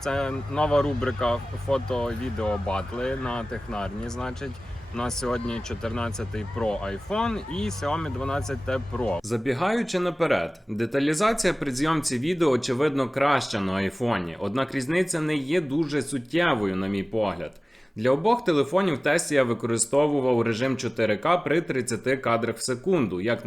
Це нова рубрика фото-відео батли на технарні. Значить, у нас сьогодні 14 Pro iPhone і Xiaomi 12T Pro. Забігаючи наперед, деталізація при зйомці відео очевидно краща на айфоні, однак різниця не є дуже суттєвою, на мій погляд. Для обох телефонів в тесті я використовував режим 4К при 30 кадрах в секунду, як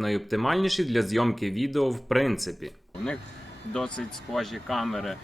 найоптимальніший для зйомки відео в принципі. У них досить схожі камери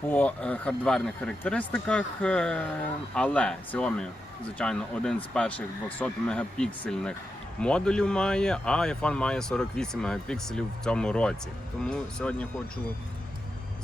по е, хардверних характеристиках, е, але Xiaomi, звичайно, один з перших 200 мегапіксельних модулів має, а iPhone має 48 мегапікселів в цьому році. Тому сьогодні хочу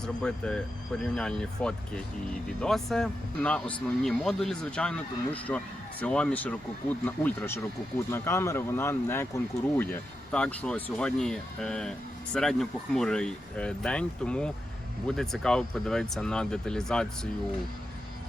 зробити порівняльні фотки і відоси на основні модулі, звичайно, тому що Xiaomi ширококутна, ультраширококутна камера вона не конкурує. Так що сьогодні е, середньопохмурий е, день, тому буде цікаво подивитися на деталізацію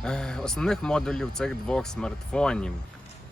е, основних модулів цих двох смартфонів.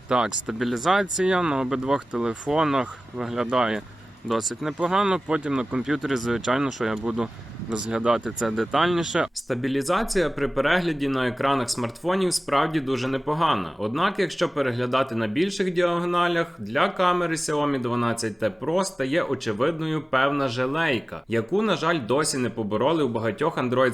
Так, стабілізація на обидвох телефонах виглядає досить непогано. Потім на комп'ютері, звичайно, що я буду розглядати це детальніше. Стабілізація при перегляді на екранах смартфонів справді дуже непогана. Однак, якщо переглядати на більших діагоналях, для камери Xiaomi 12T Pro стає очевидною певна желейка, яку, на жаль, досі не побороли у багатьох Android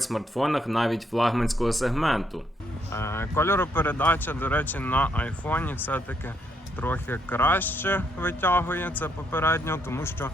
смартфонах навіть флагманського сегменту. Е, Кольоропередача, до речі, на айфоні все-таки трохи краще витягує це попередньо, тому що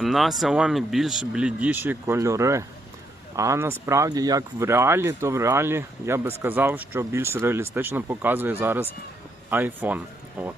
на Xiaomi більш блідіші кольори. А насправді, як в реалі, то в реалі я би сказав, що більш реалістично показує зараз iPhone. От.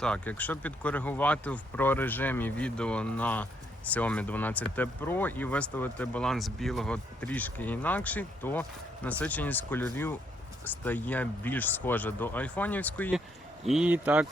Так, якщо підкоригувати в Pro режимі відео на Xiaomi 12T Pro і виставити баланс білого трішки інакший, то насиченість кольорів стає більш схожа до айфонівської. І так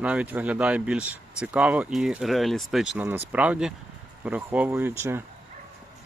навіть виглядає більш цікаво і реалістично насправді, враховуючи,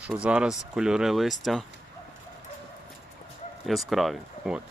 що зараз кольори листя яскраві. От.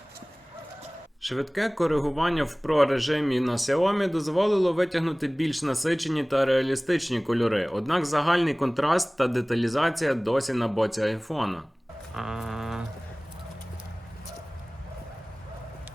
Швидке коригування в Pro режимі на Xiaomi дозволило витягнути більш насичені та реалістичні кольори, однак загальний контраст та деталізація досі на боці айфона.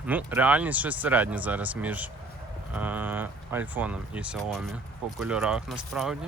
Ну, реальність щось середнє зараз між е, айфоном і Xiaomi по кольорах насправді.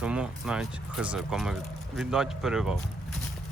Тому навіть хз кому від- віддать перевагу.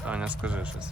Таня, скажи щось.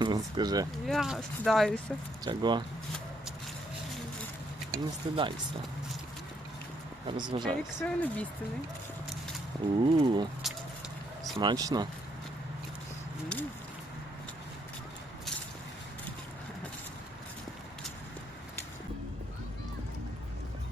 Ну, скажи. Я стидаюся. Чого? Не стидайся. А Розважайся. якщо я не бістений? Ууу. Смачно.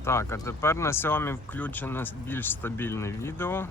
Так, а тепер на Xiaomi включене більш стабільне відео,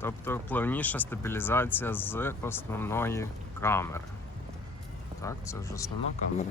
тобто плавніша стабілізація з основної камери. Так, це вже основна камера?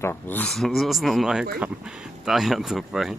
Так, з основної камери. Та я тупий.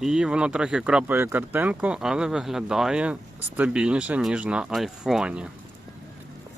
І воно трохи кропає картинку, але виглядає стабільніше, ніж на айфоні.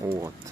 От.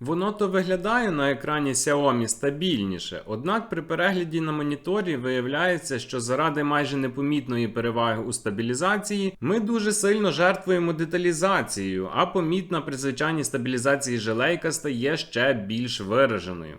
Воно то виглядає на екрані Xiaomi стабільніше, однак при перегляді на моніторі виявляється, що заради майже непомітної переваги у стабілізації ми дуже сильно жертвуємо деталізацією, а помітна при звичайній стабілізації желейка стає ще більш вираженою.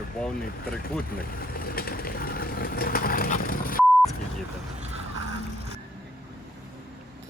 Любовний трикутник.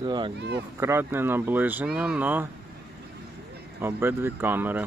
Так, двократне наближення на обидві камери.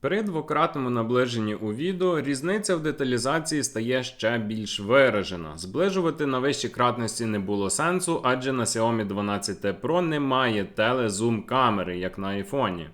При двократному наближенні у відео різниця в деталізації стає ще більш виражена. Зближувати на вищі кратності не було сенсу, адже на Xiaomi 12T Pro немає телезум камери, як на гусь.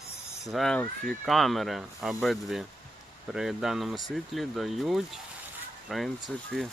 Селфі камери обидві при даному світлі дають, в принципі,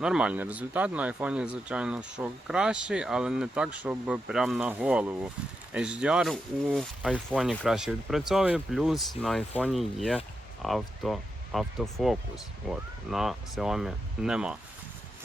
нормальний результат. На айфоні, звичайно, що кращий, але не так, щоб прям на голову. HDR у айфоні краще відпрацьовує, плюс на айфоні є авто, автофокус. От, на Xiaomi нема.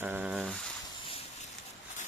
Е,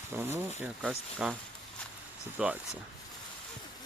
тому якась така ситуація.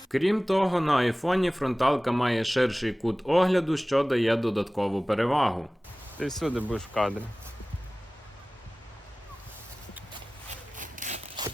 Крім того, на айфоні фронталка має ширший кут огляду, що дає додаткову перевагу. Ти всюди будеш в кадрі.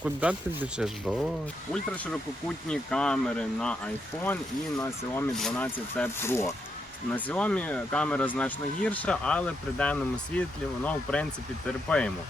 Куди ти біжиш, бо? Ультраширококутні камери на iPhone і на Xiaomi 12T Pro. На Xiaomi камера значно гірша, але при денному світлі воно в принципі терпимо.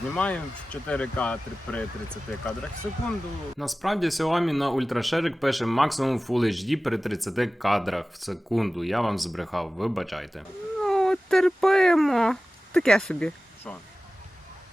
Знімаю в 4К при 30 кадрах в секунду. Насправді Xiaomi на ультраширик пише максимум Full HD при 30 кадрах в секунду. Я вам збрехав, вибачайте. Ну, терпимо. Таке собі. Що?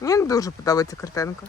Мені не дуже подобається картинка.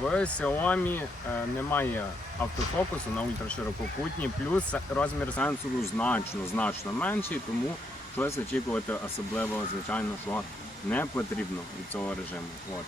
В Xiaomi е, немає автофокусу на ультраширококутні, плюс розмір сенсору значно, значно менший, тому щось очікувати особливо, звичайно, що не потрібно від цього режиму. От.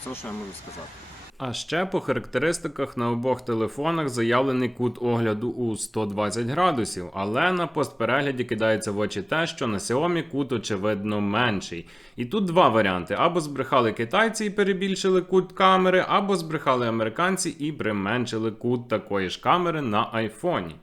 Все, що я можу сказати. А ще по характеристиках на обох телефонах заявлений кут огляду у 120 градусів, але на постперегляді кидається в очі те, що на Xiaomi кут очевидно менший. І тут два варіанти: або збрехали китайці і перебільшили кут камери, або збрехали американці і применшили кут такої ж камери на айфоні.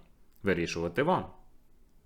Вирішувати вам.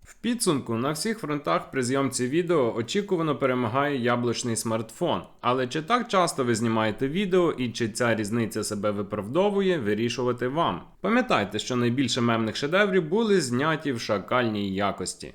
В підсумку на всіх фронтах при зйомці відео очікувано перемагає яблучний смартфон. Але чи так часто ви знімаєте відео і чи ця різниця себе виправдовує, вирішувати вам. Пам'ятайте, що найбільше мемних шедеврів були зняті в шакальній якості.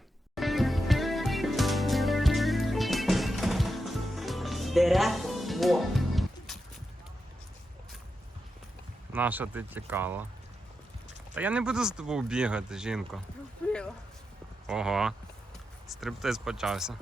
Дерево. Наша ти тікала. Та я не буду з тобою бігати, жінко. Ого. Стриптиз почався.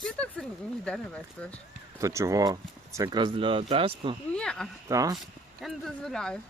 Ти так ніде не виставиш. То чого? Це якраз для тесту? Ні, Так? я не дозволяю.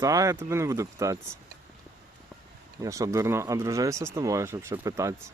Та я тебе не буду питатися. Я що, дурно одружився з тобою, щоб ще питатися?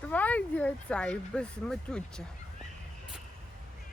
Давай я цей без матюча.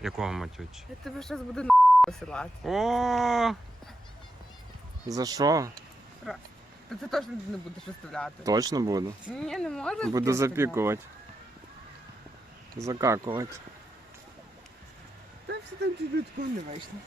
Якого матюча? Я тебе щось буду на посилати. О! За що? Та ти точно не будеш виставляти. Точно буду. Ні, не можеш. Буду запікувати. Закакувати. Та все там чуть-чуть не вийшло.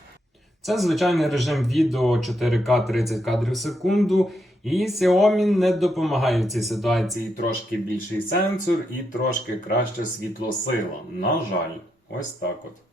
Це звичайний режим відео 4К 30 кадрів в секунду. І Xiaomi не допомагає в цій ситуації трошки більший сенсор і трошки краща світлосила. На жаль, ось так от.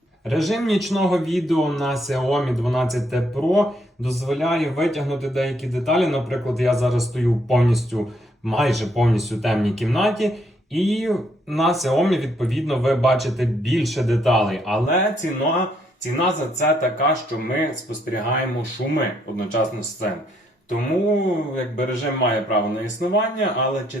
Режим нічного відео на Xiaomi 12T Pro дозволяє витягнути деякі деталі. Наприклад, я зараз стою повністю, майже повністю в темній кімнаті, і на Xiaomi, відповідно, ви бачите більше деталей. Але ціна, ціна за це така, що ми спостерігаємо шуми одночасно з цим. Тому якби режим має право на існування, але чи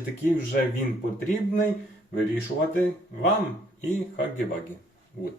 такий вже він потрібний, вирішувати вам і хагі-вагі. От.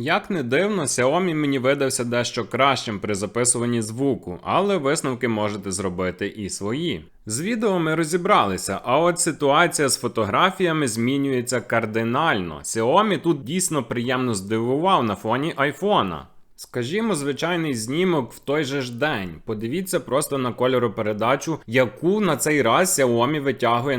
Як не дивно, Xiaomi мені видався дещо кращим при записуванні звуку, але висновки можете зробити і свої. З відео ми розібралися, а от ситуація з фотографіями змінюється кардинально. Xiaomi тут дійсно приємно здивував на фоні айфона. Скажімо, звичайний знімок в той же ж день. Подивіться просто на кольоропередачу, яку на цей раз Xiaomi витягує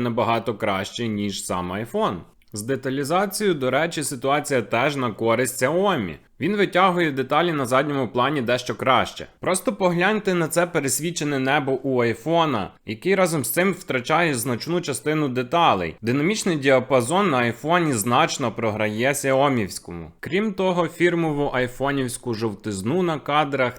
набагато краще, ніж сам iPhone. З деталізацією, до речі, ситуація теж на користь Xiaomi. Він витягує деталі на задньому плані дещо краще. Просто погляньте на це пересвічене небо у айфона, який разом з цим втрачає значну частину деталей. Динамічний діапазон на айфоні значно програє Xiaomi-вському. Крім того, фірмову айфонівську жовтизну на кадрах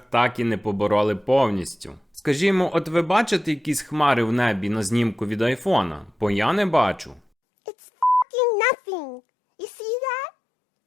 так і не побороли повністю. Скажімо, от ви бачите якісь хмари в небі на знімку від айфона? Бо я не бачу. It's fucking nothing. You see that?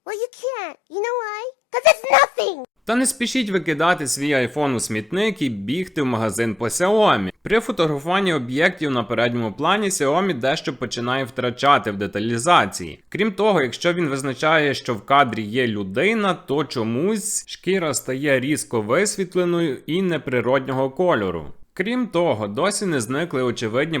Well, you can't. You know why? Because it's nothing. Та не спішіть викидати свій айфон у смітник і бігти в магазин по Xiaomi. При фотографуванні об'єктів на передньому плані Xiaomi дещо починає втрачати в деталізації. Крім того, якщо він визначає, що в кадрі є людина, то чомусь шкіра стає різко висвітленою і неприроднього кольору. Крім того, досі не зникли очевидні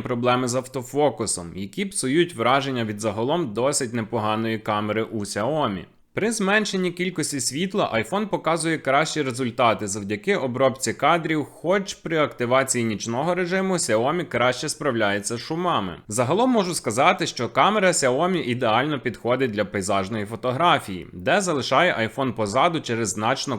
проблеми з автофокусом, які псують враження від загалом досить непоганої камери у Xiaomi. При зменшенні кількості світла iPhone показує кращі результати завдяки обробці кадрів, хоч при активації нічного режиму Xiaomi краще справляється з шумами. Загалом можу сказати, що камера Xiaomi ідеально підходить для пейзажної фотографії, де залишає iPhone позаду через значно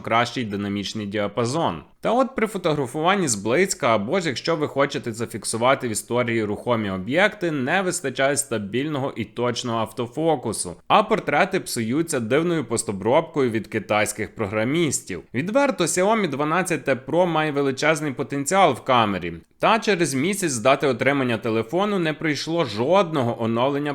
кращий динамічний діапазон. Та от при фотографуванні зблизька або ж якщо ви хочете зафіксувати в історії рухомі об'єкти, не вистачає стабільного і точного автофокусу, а портрети псуються дивною постобробкою від китайських програмістів. Відверто Xiaomi 12T Pro має величезний потенціал в камері. Та через місяць з дати отримання телефону не прийшло жодного оновлення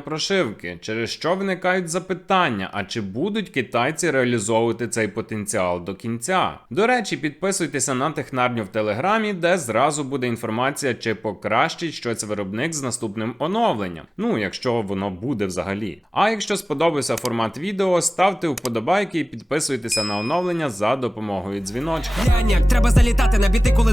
прошивки, через що виникають запитання: а чи будуть китайці реалізовувати цей потенціал до кінця? До речі, підписуйтеся на технарню в телеграмі, де зразу буде інформація, чи покращить щось виробник з наступним оновленням. Ну, якщо воно буде взагалі. А якщо сподобався формат відео, ставте вподобайки і підписуйтеся на оновлення за допомогою дзвіночка. Ляняк, треба залітати на біти, коли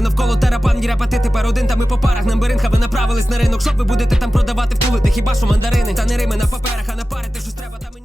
навколо терапан рапати тепер один та ми по парах нам беринка, ви направились на ринок. Що ви будете там продавати втулити? Хіба що мандарини? Та не рими на паперах, а на пари, ти щось треба там.